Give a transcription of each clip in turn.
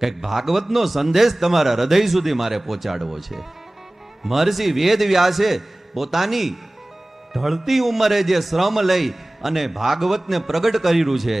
કંઈક ભાગવતનો સંદેશ તમારા હૃદય સુધી મારે પહોંચાડવો છે. મહર્ષિ વેદ વ્યાસે પોતાની ઢળતી ઉંમરે જે શ્રમ લઈ અને ભાગવતને પ્રગટ કર્યું છે,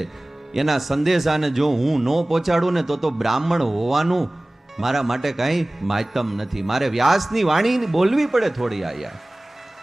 એના સંદેશાને જો હું ન પહોંચાડું ને તો તો બ્રાહ્મણ હોવાનું મારા માટે કાંઈ માયતમ નથી. મારે વ્યાસની વાણી બોલવી પડે થોડી આયા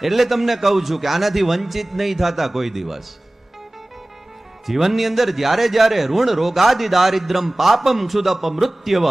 એટલે તમને કહું છું કે આનાથી વંચિત નહીં થતા કોઈ દિવસ. જીવનની અંદર જ્યારે જ્યારે ઋણ, રોગાદિ દારિદ્રમ પાપમ, ક્ષુદપ, મૃત્યવ,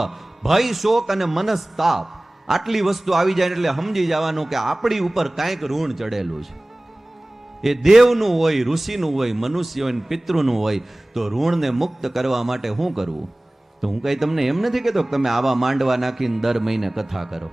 ભય, શોક અને મનસ્તાપ આટલી વસ્તુ આવી જાય એટલે સમજી જવાનું કે આપણી ઉપર કાંઈક ઋણ ચડેલું છે. એ દેવનું હોય, ઋષિનું હોય, મનુષ્ય હોય પિતૃનું હોય, તો ઋણને મુક્ત કરવા માટે શું કરવું? તો હું કઈ તમને એમ નથી કહેતો તમે આવા માંડવા નાખીને દર મહિને કથા કરો.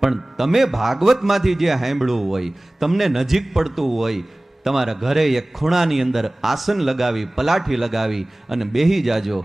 પણ તમે ભાગવતમાંથી જે સાંભળવું હોય, તમને નજીક પડતું હોય તમારા ઘરે એક ખૂણાની અંદર આસન લગાવી, પલાઠી લગાવી અને બેહી જાજો.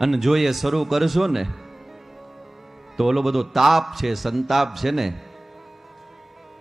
અને જો એ શરૂ કરશો ને, તો ઓલો બધો તાપ છે, સંતાપ છે ને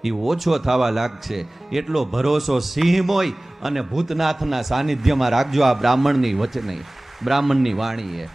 એ ઓછો થવા લાગશે. એટલો ભરોસો સિંહ હોય અને ભૂતનાથના સાનિધ્યમાં રાખજો આ બ્રાહ્મણની વચને, બ્રાહ્મણની વાણીએ.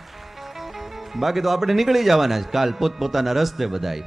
બાકી તો આપણે નીકળી જવાના જ. કાલ પોતપોતાના રસ્તે બધાય.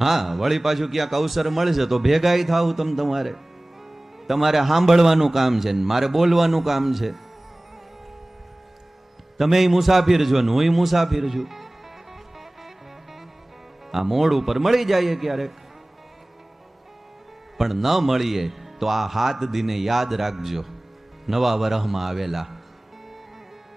હા, વળી પાછું ક્યાંક અવસર મળશે તો ભેગાઈ થાવ તમ તમારે. તમારે સાંભળવાનું કામ છે મારે બોલવાનું કામ છે. તમે મુસાફિર છો ને, હું મુસાફિર છું. આ મોડ ઉપર મળી જાય ક્યારેક. પણ ન મળીએ તો આ હાથ દિને યાદ રાખજો. નવા વરહમાં આવેલા.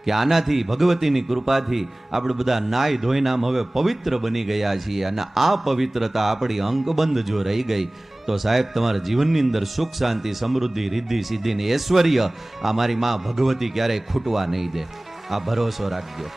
કે આનાથી, ભગવતીની કૃપાથી આપણે બધા નાય ધોઈ નામ હવે પવિત્ર બની ગયા છીએ અને આ પવિત્રતા આપણી અંકબંધ જો રહી ગઈ, તો સાહેબ તમારા જીવનની અંદર સુખ, શાંતિ, સમૃદ્ધિ, રિદ્ધિ, સિદ્ધિ ને ઐશ્વર્ય આ મારી માં ભગવતી ક્યારેય ખૂટવા નહીં દે. આ ભરોસો રાખજો.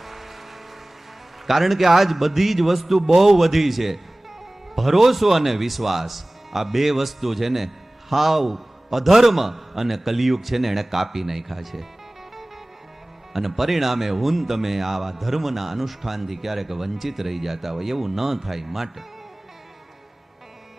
કારણ કે આજ બધી જ વસ્તુ બહુ વધી છે. ભરોસો અને વિશ્વાસ આ બે વસ્તુ છે ને હાવ અધર્મ અને કલિયુગ છે ને એણે કાપી નાખ્યા છે. અને પરિણામે હું તમે આવા ધર્મના અનુષ્ઠાનથી ક્યારેક વંચિત રહી જતા હોય એવું ન થાય માટે.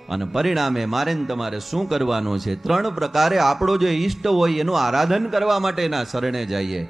અને પરિણામે મારે તમારે શું કરવાનું છે? ત્રણ પ્રકારે આપણો જે ઈષ્ટ હોય એનું આરાધન કરવા માટેના શરણે જઈએ.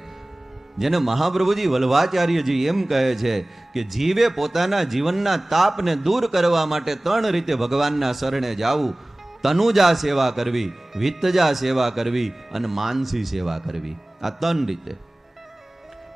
જેને મહાપ્રભુજી વલ્ભાચાર્યજી એમ કહે છે કે જીવે પોતાના જીવનના તાપને દૂર કરવા માટે ત્રણ રીતે ભગવાનના શરણે જાવું. તનુજા સેવા કરવી, વિત્તજા સેવા કરવી અને માનસી સેવા કરવી. આ ત્રણ રીતે.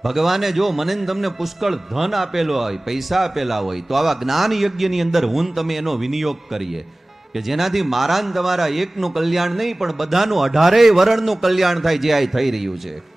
ભગવાને જો મને તમને પુષ્કળ ધન આપેલો હોય, પૈસા આપેલા હોય, તો આવા જ્ઞાન યજ્ઞની અંદર હું તમે એનો વિનિયોગ કરીએ. કે જેનાથી મારા તમારા એકનું કલ્યાણ નહીં, પણ બધાનું અઢારેય વરણનું કલ્યાણ થાય, જે આ થઈ રહ્યું છે.